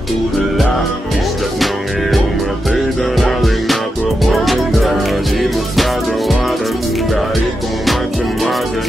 tulala Islap ng iyong matay Daraling na pagpaganda Di magkatawaran Kahit kung magdamagan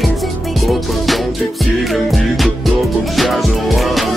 Ko pa tong titigan Di ko to pagsasawaan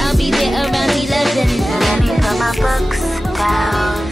I'll be there around 11. Let me put my books down.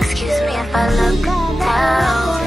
Excuse me if I look down.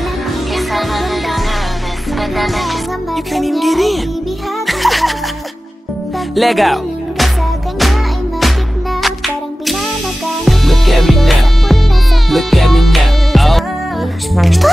Guess I'm a little nervous, but that matches. You can't even get in. Leg Что?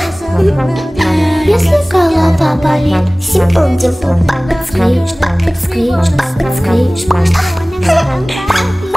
Если голова болит, секунду, папать типа скрипт, папать скрипт, папать скрипт. Что?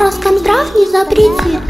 Роскомздрав не запретит.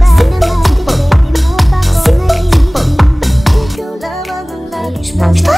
Типа. Что?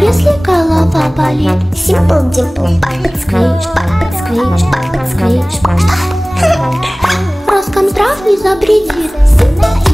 Если голова болит, секунду, папать типа скрипт, папать скрипт, папать скрипт. Что? Роскомздрав не запретит.